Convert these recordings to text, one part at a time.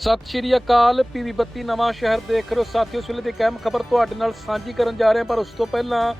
ਸਤਿ ਸ਼੍ਰੀ ਅਕਾਲ, ਪੀਵੀ ਬੱਤੀ ਨਵਾਂ ਸ਼ਹਿਰ ਦੇਖ ਰਹੇ ਹੋ। ਸਾਥੀਓ, ਇਸ ਵੇਲੇ ਦੀ ਅਹਿਮ ਖਬਰ ਤੁਹਾਡੇ ਨਾਲ ਸਾਂਝੀ ਕਰਨ ਜਾ ਰਹੇ ਹਾਂ ਪਰ ਉਸ ਤੋਂ ਪਹਿਲਾਂ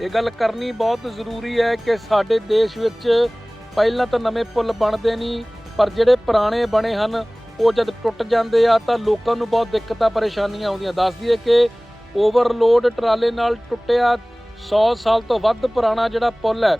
ਇਹ ਗੱਲ ਕਰਨੀ ਬਹੁਤ ਜ਼ਰੂਰੀ ਹੈ ਕਿ ਸਾਡੇ ਦੇਸ਼ ਵਿੱਚ ਪਹਿਲਾਂ ਤਾਂ ਨਵੇਂ ਪੁਲ ਬਣਦੇ ਨਹੀਂ, ਪਰ ਜਿਹੜੇ ਪੁਰਾਣੇ ਬਣੇ ਹਨ, ਉਹ ਜਦ ਟੁੱਟ ਜਾਂਦੇ ਆ ਤਾਂ ਲੋਕਾਂ ਨੂੰ ਬਹੁਤ ਦਿੱਕਤਾਂ, ਪਰੇਸ਼ਾਨੀਆਂ ਆਉਂਦੀਆਂ। ਦੱਸ ਦਈਏ ਕਿ ਓਵਰਲੋਡ ਟਰਾਲੇ ਨਾਲ ਟੁੱਟਿਆ 100 ਸਾਲ ਤੋਂ ਵੱਧ ਪੁਰਾਣਾ ਜਿਹੜਾ ਪੁਲ ਹੈ,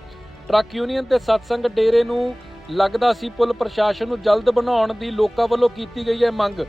ਟਰੱਕ ਯੂਨੀਅਨ ਤੇ ਸਤਸੰਗ ਡੇਰੇ ਨੂੰ ਲੱਗਦਾ ਸੀ ਪੁਲ ਪ੍ਰਸ਼ਾਸਨ ਨੂੰ ਜਲਦ ਬਣਾਉਣ ਦੀ ਲੋਕਾਂ ਵੱਲੋਂ ਕੀਤੀ ਗਈ ਹੈ ਮੰਗ।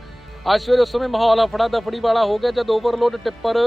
ਅੱਜ ਸਵੇਰੇ ਉਸ ਸਮੇਂ ਮਾਹੌਲ ਅਫੜਾ ਦਫੜੀ ਵਾਲਾ ਹੋ ਗਿਆ। ਜਦ ਓਵਰਲੋਡ ਟਿੱਪਰ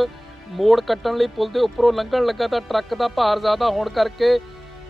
ਮੋੜ ਕੱਟਣ ਲਈ ਪੁਲ ਦੇ ਉੱਪਰੋਂ ਲੰਘਣ ਲੱਗਾ ਤਾਂ ਟਰੱਕ ਦਾ ਭਾਰ ਜ਼ਿਆਦਾ ਹੋਣ ਕਰਕੇ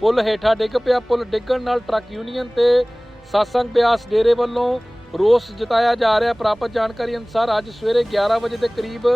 ਪੁਲ ਹੇਠਾਂ ਡਿੱਗ ਪਿਆ। ਪੁਲ ਡਿੱਗਣ ਨਾਲ ਟਰੱਕ ਯੂਨੀਅਨ ਤੇ ਸਤਸੰਗ ਬਿਆਸ ਡੇਰੇ ਵੱਲੋਂ ਰੋਸ ਜਤਾਇਆ ਜਾ ਰਿਹਾ। ਪ੍ਰਾਪਤ ਜਾਣਕਾਰੀ ਅਨੁਸਾਰ ਅੱਜ ਸਵੇਰੇ 11 ਵਜੇ ਦੇ ਕਰੀਬ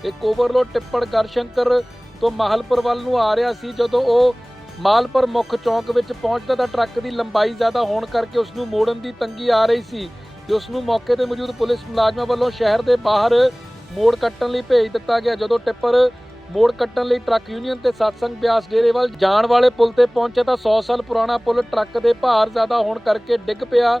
ਇੱਕ ਓਵਰਲੋਡ ਟਿੱਪਰ ਗਰਸ਼ੰਕਰ ਤੋਂ ਮਾਹਲਪੁਰ ਵੱਲ ਨੂੰ ਆ ਰਿਹਾ ਸੀ। ਜਦੋਂ ਉਹ ਮਾਲਪੁਰ ਮੁੱਖ ਚੌਂਕ ਵਿੱਚ ਪਹੁੰਚਦਾ ਤਾਂ ਟਰੱਕ ਦੀ ਲੰਬਾਈ ਜ਼ਿਆਦਾ ਹੋਣ ਕਰਕੇ ਉਸ ਨੂੰ ਮੋੜਨ ਦੀ ਤੰਗੀ ਆ ਰਹੀ ਸੀ। ਤੇ ਉਸ ਨੂੰ ਮੌਕੇ ਤੇ ਮੌਜੂਦ ਪੁਲਿਸ ਮੁਲਾਜ਼ਮਾਂ ਵੱਲੋਂ ਸ਼ਹਿਰ ਦੇ ਬਾਹਰ ਮੋੜ ਕੱਟਣ ਲਈ ਭੇਜ ਦਿੱਤਾ ਗਿਆ, ਜਦੋਂ ਟਿੱਪਰ ਮੋੜ ਕੱਟਣ ਲਈ ਟਰੱਕ ਯੂਨੀਅਨ ਤੇ ਸਤਸੰਗ ਬਿਆਸ ਡੇਰੇ ਵੱਲ ਜਾਣ ਵਾਲੇ ਪੁਲ ਤੇ ਪਹੁੰਚੇ ਤਾਂ 100 ਸਾਲ ਪੁਰਾਣਾ ਪੁਲ ਟਰੱਕ ਦੇ ਭਾਰ ਜ਼ਿਆਦਾ ਹੋਣ ਕਰਕੇ ਡਿੱਗ ਪਿਆ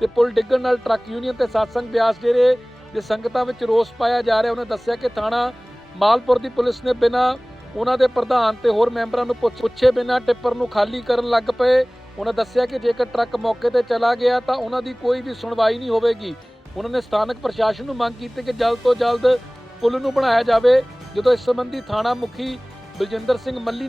ਤੇ ਪੁਲ ਡਿੱਗਣ ਨਾਲ ਟਰੱਕ ਯੂਨੀਅਨ ਤੇ ਸਤਸੰਗ ਬਿਆਸ ਡੇਰੇ ਦੇ ਸੰਗਤਾਂ ਵਿੱਚ ਰੋਸ ਪਾਇਆ ਜਾ ਰਿਹਾ। ਉਹਨੇ ਦੱਸਿਆ ਕਿ ਥਾਣਾ ਮਾਲਪੁਰ ਦੀ ਪੁਲਿਸ ਨੇ ਬਿਨਾਂ ਉਹਨਾਂ ਦੇ ਪ੍ਰਧਾਨ ਤੇ ਹੋਰ ਮੈਂਬਰਾਂ ਨੂੰ ਪੁੱਛ- ਪੁੱਛੇ ਬਿਨਾਂ ਟਿੱਪਰ ਨੂੰ ਖਾਲੀ ਕਰਨ ਲੱਗ ਪਏ। ਉਹਨਾਂ ਦੱਸਿਆ ਕਿ ਜੇਕਰ ਟਰੱਕ ਮੌਕੇ ਤੇ ਚਲਾ ਗਿਆ ਤਾਂ ਉਹਨਾਂ ਦੀ ਕੋਈ ਵੀ ਸੁਣਵਾਈ ਨਹੀਂ ਹੋਵੇਗੀ। ਉਹਨਾਂ ਨੇ ਸਥਾਨਕ ਪ੍ਰਸ਼ਾਸਨ ਨੂੰ ਮੰਗ ਕੀਤੀ ਕਿ ਜਲਦ ਤੋਂ ਜਲਦ ਪੁਲ ਨੂੰ ਬਣਾਇਆ ਜਾਵੇ। ਜਦੋਂ ਇਸ ਸੰਬੰਧੀ ਥਾਣਾ ਮੁਖੀ ਬਲਜਿੰਦਰ ਸਿੰਘ ਮੱਲੀ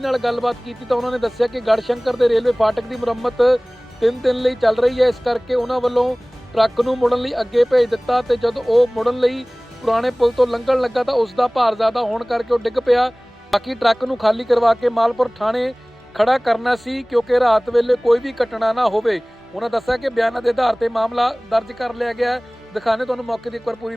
ਨਾਲ ਗੱਲਬਾਤ ਕੀਤੀ ਤਾਂ ਉਹਨਾਂ ਨੇ ਦੱਸਿਆ ਕਿ ਗੜਸ਼ੰਕਰ ਦੇ ਰੇਲਵੇ ਫਾਟਕ ਦੀ ਮੁਰੰਮਤ 3 ਦਿਨ ਲਈ ਚੱਲ ਰਹੀ ਹੈ। ਇਸ ਕਰਕੇ ਉਹਨਾਂ ਵੱਲੋਂ ਟਰੱਕ ਨੂੰ ਮੁੜਨ ਲਈ ਅੱਗੇ ਭੇਜ ਦਿੱਤਾ ਤੇ ਜਦੋਂ ਉਹ ਮੁੜਨ ਲਈ ਪੁਰਾਣੇ ਪੁਲ ਤੋਂ ਲੰਘਣ ਲੱਗਾ ਤਾਂ ਉਸ ਦਾ ਭਾਰ ਜ਼ਿਆਦਾ ਹੋਣ ਕਰਕੇ ਉਹ ਡਿੱਗ ਪਿਆ। ਬਾਕੀ ਟਰੱਕ ਨੂੰ ਖਾਲੀ ਕਰਵਾ ਕੇ ਮਾਲਪੁਰ ਥਾਣੇ ਖੜਾ ਕਰਨਾ ਸੀ ਕਿਉਂਕਿ ਰਾਤ ਵੇਲੇ ਕੋਈ ਵੀ ਘਟਨਾ ਨਾ ਹੋਵੇ। ਉਹਨਾਂ ਦੱਸਿਆ ਕਿ ਬਿਆਨਾਂ ਦੇ ਆਧਾਰ ਤੇ ਮਾਮਲਾ ਦਰਜ ਕਰ ਲਿਆ ਗਿਆ ਹੈ। ਦਿਖਾਣੇ ਤੁਹਾਨੂੰ ਮੌਕੇ ਦੀ ਇੱਕ ਵਾਰ ਪੂਰੀ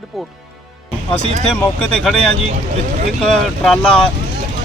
ਰਿਪੋਰਟ। ਅਸੀਂ ਇੱਥੇ ਮੌਕੇ ਤੇ ਖੜੇ ਹਾਂ ਜੀ। ਇੱਕ- ਇੱਕ ਟਰਾਲਾ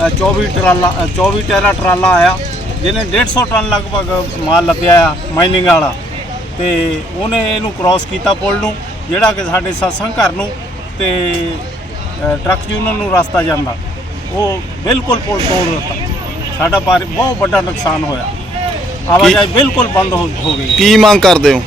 ਅ, 24 ਟਰਾਲਾ ਅ, 24 ਟੈਰਾ ਟਰਾਲਾ ਆਇਆ ਜਿਹਨੇ 150 ਟਨ ਲਗਭਗ ਮਾਲ ਲੱਦਿਆ ਆ ਮਾਈਨਿੰਗ ਵਾਲਾ। ਤੇ ਉਹਨੇ ਇਹਨੂੰ ਕ੍ਰਾਸ ਕੀਤਾ ਪੁਲ ਨੂੰ ਜਿਹੜਾ ਕਿ ਸਾਡੇ ਸਤਸੰਗ ਘਰ ਨੂੰ ਤੇ ਅ, ਟਰੱਕ ਯੂਨੀਅਨ ਨੂੰ ਰਸਤਾ ਜਾਂਦਾ। ਉਹ ਬਿਲਕੁਲ ਪੁਲ ਤੋੜ ਦਿੱਤਾ। ਸਾਡਾ ਭਾਰੀ ਬਹੁਤ ਵੱਡਾ ਨੁਕਸਾਨ ਹੋਇਆ। ਆਵਾਜਾਈ ਬਿਲਕੁਲ ਬੰਦ ਹੋ ਹੋ ਗਈ। ਕੀ ਮੰਗ ਕਰਦੇ ਹੋ?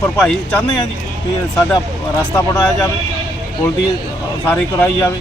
ਭਰਪਾਈ ਚਾਹੁੰਦੇ ਆ ਜੀ ਕਿ ਸਾਡਾ ਰਸਤਾ ਬਣਾਇਆ ਜਾਵੇ ਪੁਲ ਦੀ ਸਾਰੀ ਕਰਾਈ ਜਾਵੇ।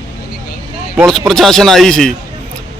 ਪੁਲਿਸ ਪ੍ਰਸ਼ਾਸਨ ਆਈ ਸੀ।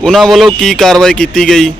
ਉਹਨਾਂ ਵੱਲੋਂ ਕੀ ਕਾਰਵਾਈ ਕੀਤੀ ਗਈ?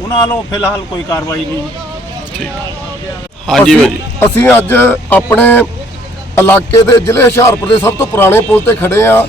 ਉਹਨਾਂ ਵੱਲੋਂ ਫਿਲਹਾਲ ਕੋਈ ਕਾਰਵਾਈ ਨਹੀਂ। ਹਾਂਜੀ ਅਸੀਂ- ਭਾਜੀ। ਅਸੀਂ ਅੱਜ ਆਪਣੇ ਇਲਾਕੇ ਦੇ ਜ਼ਿਲ੍ਹੇ ਹੁਸ਼ਿਆਰਪੁਰ ਦੇ ਸਭ ਤੋਂ ਪੁਰਾਣੇ ਪੁਲ ਤੇ ਖੜੇ ਆ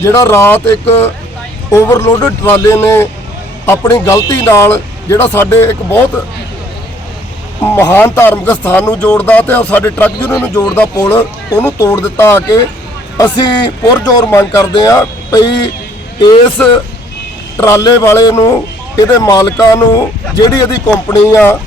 ਜਿਹੜਾ ਰਾਤ ਇੱਕ ਓਵਰਲੋਡਡ ਟਰਾਲੇ ਨੇ ਆਪਣੀ ਗਲਤੀ ਨਾਲ ਜਿਹੜਾ ਸਾਡੇ ਇੱਕ ਬਹੁਤ ਮਹਾਨ ਧਾਰਮਿਕ ਸਥਾਨ ਨੂੰ ਜੋੜਦਾ ਤੇ ਸਾਡੇ ਟਰੱਕ ਯੂਨੀਅਨ ਨੂੰ ਜੋੜਦਾ ਪੁਲ, ਉਹਨੂੰ ਤੋੜ ਦਿੱਤਾ ਆ ਕੇ ਅਸੀਂ ਪੁਰਜੋਰ ਮੰਗ ਕਰਦੇ ਆ ਭਈ ਇਸ ਟਰਾਲੇ ਵਾਲੇ ਨੂੰ, ਇਹਦੇ ਮਾਲਕਾਂ ਨੂੰ, ਜਿਹੜੀ ਇਹਦੀ ਕੰਪਨੀ ਆ,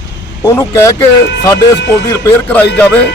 ਉਹਨੂੰ ਕਹਿ ਕੇ ਸਾਡੇ ਇਸ ਪੁਲ ਦੀ ਰਿਪੇਅਰ ਕਰਾਈ ਜਾਵੇ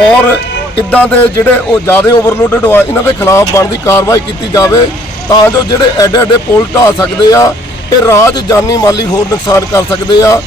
ਔਰ ਇਦਾਂ ਦੇ ਜਿਹੜੇ ਉਹ ਜ਼ਿਆਦਾ ਓਵਰਲੋਡਡ ਆ ਇਹਨਾਂ ਦੇ ਖਿਲਾਫ ਬਣਦੀ ਕਾਰਵਾਈ ਕੀਤੀ ਜਾਵੇ। ਤਾਂ ਜੋ ਜਿਹੜੇ ਐਡੇ ਐਡੇ ਪੁਲ ਢਾਹ ਸਕਦੇ ਆ, ਇਹ ਰਾਜ ਜਾਨੀ ਮਾਲੀ ਹੋਰ ਨੁਕਸਾਨ ਕਰ ਸਕਦੇ ਆ।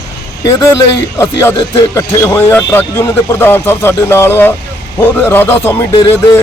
ਇਹਦੇ ਲਈ ਅਸੀਂ ਅੱਜ ਇੱਥੇ ਇਕੱਠੇ ਹੋਏ ਆ। ਟਰੱਕ ਯੂਨੀਅਨ ਦੇ ਪ੍ਰਧਾਨ ਸਾਹਿਬ ਸਾਡੇ ਨਾਲ ਆ ਹੋਰ ਰਾਧਾ ਸਵਾਮੀ ਡੇਰੇ ਦੇ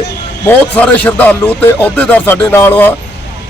ਬਹੁਤ ਸਾਰੇ ਸ਼ਰਧਾਲੂ ਤੇ ਅਹੁਦੇਦਾਰ ਸਾਡੇ ਨਾਲ ਆ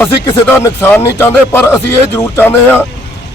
ਅਸੀਂ ਕਿਸੇ ਦਾ ਨੁਕਸਾਨ ਨਹੀਂ ਚਾਹੁੰਦੇ, ਪਰ ਅਸੀਂ ਇਹ ਜ਼ਰੂਰ ਚਾਹੁੰਦੇ ਆ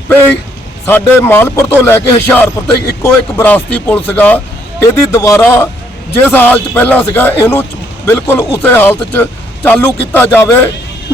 ਵੀ ਸਾਡੇ ਮਾਲਪੁਰ ਤੋਂ ਲੈ ਕੇ ਹੁਸ਼ਿਆਰਪੁਰ ਤੇ ਇੱਕੋ ਇੱਕ ਵਿਰਾਸਤੀ ਪੁਲ ਸੀਗਾ। ਇਹਦੀ ਦੁਬਾਰਾ ਜਿਸ ਹਾਲਤ 'ਚ ਪਹਿਲਾਂ ਸੀਗਾ, ਇਹਨੂੰ ਬਿਲਕੁਲ ਉਸੇ ਹਾਲਤ 'ਚ ਚਾਲੂ ਕੀਤਾ ਜਾਵੇ।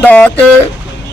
ਨਾ ਕਿ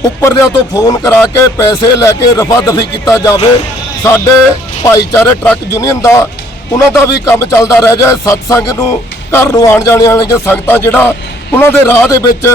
ਉੱਪਰਲਿਆਂ ਤੋਂ ਫੋਨ ਕਰਾ ਕੇ ਪੈਸੇ ਲੈ ਕੇ ਰਫਾ ਦਫੀ ਕੀਤਾ ਜਾਵੇ। ਸਾਡੇ ਭਾਈਚਾਰੇ ਟਰੱਕ ਯੂਨੀਅਨ ਦਾ ਉਹਨਾਂ ਦਾ ਵੀ ਕੰਮ ਚੱਲਦਾ ਰਹਿ ਜਾਏ। ਸਤਸੰਗ ਨੂੰ ਘਰ ਨੂੰ ਆਉਣ ਜਾਣ ਵਾਲੀਆਂ ਸੰਗਤਾਂ ਜਿਹੜਾ ਉਹਨਾਂ ਦੇ ਰਾਹ ਦੇ ਵਿੱਚ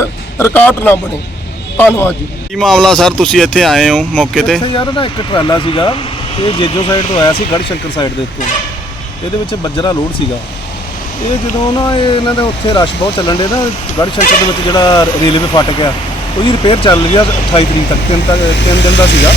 ਰੁਕਾਵਟ ਨਾ ਬਣੇ। ਧੰਨਵਾਦ ਜੀ। ਕੀ ਮਾਮਲਾ ਸਰ? ਤੁਸੀਂ ਇੱਥੇ ਆਏ ਹੋ ਮੌਕੇ ਤੇ? ਇੱਥੇ ਯਾਰ ਨਾ ਇੱਕ ਟਰਾਲਾ ਸੀਗਾ। ਇਹ ਜੇਜੋ ਸਾਈਡ ਤੋਂ ਆਇਆ ਸੀ ਗੜਸ਼ੰਕਰ ਸਾਈਡ ਦੇ ਉੱਤੋਂ। ਇਹਦੇ ਵਿੱਚ ਬੱਜਰਾ ਲੋਡ ਸੀਗਾ। ਇਹ ਜਦੋਂ ਨਾ ਇਹ ਇਹਨਾਂ ਦੇ ਉੱਥੇ ਰਸ਼ ਬਹੁਤ ਚੱਲਣ ਦੇ ਨਾ ਗੜਸ਼ੰਕਰ ਦੇ ਵਿੱਚ ਜਿਹੜਾ ਰੇਲਵੇ ਫਾਟਕ ਆ ਉਹਦੀ ਰਿਪੇਅਰ ਚੱਲ ਰਹੀ ਆ 28 ਤਰੀਕ ਤੱਕ, ਤਿੰਨ ਤੱਕ, ਤਿੰਨ ਦਿਨ ਦਾ ਸੀਗਾ।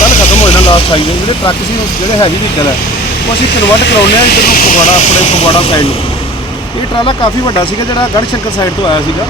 ਕੱਲ ਖਤਮ ਹੋ ਜਾਣਾ ਲਾਸਟ 28 ਦਿਨ ਜਿਹੜੇ ਟਰੱਕ ਸੀ, ਉਹ ਜਿਹੜੇ ਹੈਵੀ ਵਹੀਕਲ ਹੈ ਉਹ ਅਸੀਂ ਕਨਵਰਟ ਕਰਾਉਂਦੇ ਆ ਇੱਧਰ ਨੂੰ ਫਗਵਾੜਾ, ਆਪਣੇ ਫਗਵਾੜਾ ਸਾਈਡ ਨੂੰ। ਇਹ ਟਰਾਲਾ ਕਾਫੀ ਵੱਡਾ ਸੀਗਾ, ਜਿਹੜਾ ਗੜਸ਼ੰਕਰ ਸਾਈਡ ਤੋਂ ਆਇਆ ਸੀਗਾ।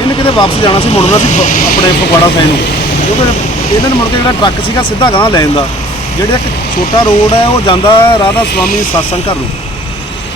ਇਹਨੇ ਕਿਤੇ ਵਾਪਸ ਜਾਣਾ ਸੀ, ਮੁੜਨਾ ਸੀ ਫ- ਆਪਣੇ ਫਗਵਾੜਾ ਸਾਈਡ ਨੂੰ। ਕਿਉਂਕਿ ਇਹਨਾਂ ਨੇ ਮੁੜ ਕੇ ਜਿਹੜਾ ਟਰੱਕ ਸੀਗਾ, ਸਿੱਧਾ ਗਾਂ ਲੈ ਜਾਂਦਾ। ਜਿਹੜਾ ਇੱਕ ਛੋਟਾ ਰੋਡ ਹੈ ਉਹ ਜਾਂਦਾ ਰਾਧਾ ਸਵਾਮੀ ਸਤਸੰਗ ਘਰ ਨੂੰ।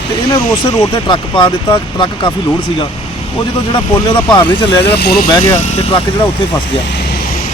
ਤੇ ਇਹਨੇ ਰੋਸੇ ਰੋਡ ਤੇ ਟਰੱਕ ਪਾ ਦਿੱਤਾ ਟਰੱਕ ਕਾਫੀ ਲੋਡ ਸੀਗਾ। ਉਹ ਜਦੋਂ ਜਿਹੜਾ ਪੁਲ ਉਹਦਾ ਭਾਰ ਨਹੀਂ ਚੱਲਿਆ ਜਿਹੜਾ ਪੁਲ ਬਹਿ ਗਿਆ ਤੇ ਟਰੱਕ ਜਿਹੜਾ ਉੱਥੇ ਫਸ ਗਿਆ।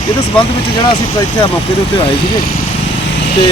ਇਹਦੇ ਸਬੰਧ ਵਿੱਚ ਜਿਹੜਾ ਅਸੀਂ ਇੱਥੇ ਮੌਕੇ ਦੇ ਉੱਤੇ ਆਏ ਸੀਗੇ ਤੇ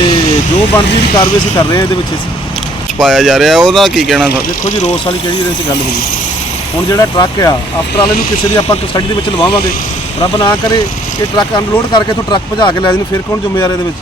ਜੋ ਬਣਦੀ ਦੀ ਕਾਰਵਾਈ ਅਸੀਂ ਕਰ ਰਹੇ ਹਾਂ ਇਹਦੇ ਵਿੱਚ ਅਸੀਂ ਪਾਇਆ ਜਾ ਰਿਹਾ ਉਹਦਾ ਕੀ ਕਹਿਣਾ ਸਰ? ਦੇਖੋ ਜੀ ਰੋਸ ਵਾਲੀ ਕਿਹੜੀ ਇਹਦੇ ਵਿੱਚ ਗੱਲ ਹੋਊਗੀ ਹੁਣ ਜਿਹੜਾ ਟਰੱਕ ਆ ਆਫਟਰ ਵਾਲੇ ਨੂੰ ਕਿਸੇ ਦੀ ਆਪਾਂ ਕਸਟਡੀ ਦੇ ਵਿੱਚ ਲਵਾਵਾਂਗੇ। ਰੱਬ ਨਾ ਕਰੇ ਇਹ ਟਰੱਕ ਅਨਲੋਡ ਕਰਕੇ ਤੋਂ ਟਰੱਕ ਭਜਾ ਕੇ ਲੈ ਜਾਣ ਫਿਰ ਕੌਣ ਜ਼ਿੰਮੇਵਾਰ ਇਹਦੇ ਵਿੱਚ?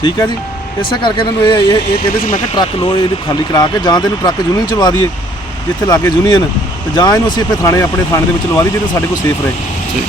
ਠੀਕ ਹੈ ਜੀ? ਇਸੇ ਕਰਕੇ ਇਹਨਾਂ ਨੂੰ ਇਹ ਇਹ ਕਹਿੰਦੇ ਸੀ ਮੈਂ ਕਿਹਾ ਟਰੱਕ ਲੋ ਇਹਨੂੰ ਖਾਲੀ ਕਰਾ ਕੇ ਜਾਂ ਤੇ ਇਹਨੂੰ ਟਰੱਕ ਯੂਨੀਅਨ ਚਲਵਾ ਦਈਏ ਜਿੱਥੇ ਲਾਗੇ ਯੂਨੀਅਨ। ਤੇ ਜਾਂ ਇਹਨੂੰ ਅਸੀਂ ਆਪਣੇ ਥਾਣੇ ਆਪਣੇ ਥਾਣੇ ਦੇ ਵਿੱਚ ਲਵਾ ਦਈਏ ਜਿਹਦੇ ਸਾਡੇ ਕੋਲ ਸੇਫ ਰਹੇ।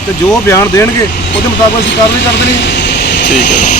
ਤੇ ਜੋ ਬਿਆਨ ਦੇਣਗੇ ਉਹਦੇ ਮੁਤਾਬਕ ਅਸੀਂ ਕਾਰਵਾਈ ਕਰ ਦੇਣੀ। ਹੈ। ਠੀਕ ਹੈ।